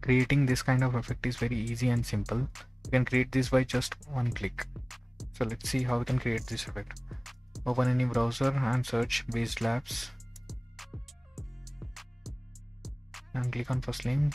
creating this kind of effect is very easy and simple. You can create this by just one click. So let's see how we can create this effect. Open any browser and search Based Labs. And click on first link.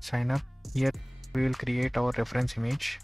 Sign up. Here we will create our reference image.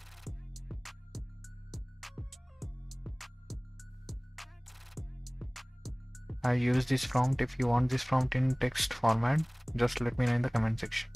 I use this prompt. If you want this prompt in text format just let me know in the comment section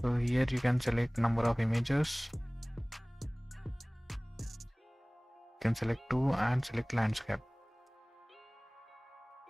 so here you can select number of images. You can select two and select landscape.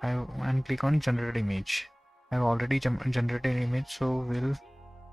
I and click on generate image. I've already generated image so we'll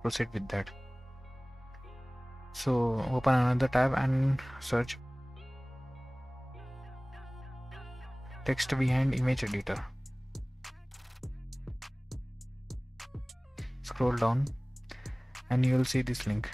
proceed with that. So open another tab and search text behind image editor. Scroll down and you will see this link.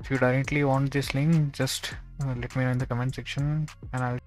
If you directly want this link just uh, let me know in the comment section and I'll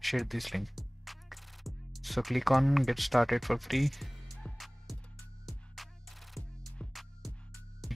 share this link. So click on get started for free.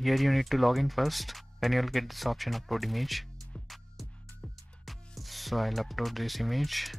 Here you need to log in first then you'll get this option upload image. So I'll upload this image.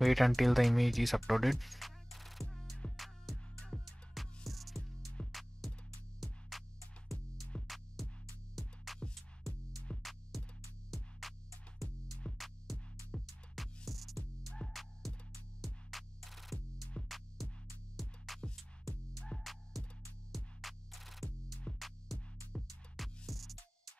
Wait until the image is uploaded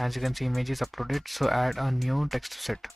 as you can see image is uploaded so add a new text set.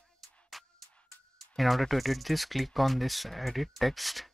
In order to edit this click on this edit text.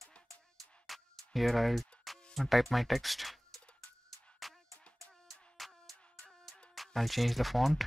Here I'll type my text. I'll change the font.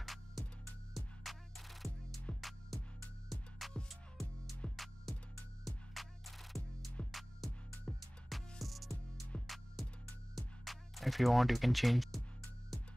If you want you can change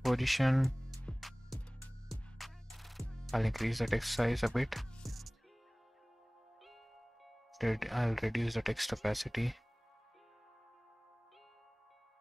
position I'll increase the text size a bit. I'll reduce the text opacity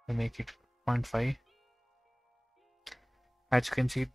to make it 0.5 as you can see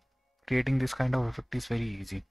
creating this kind of effect is very easy.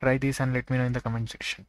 Try this and let me know in the comment section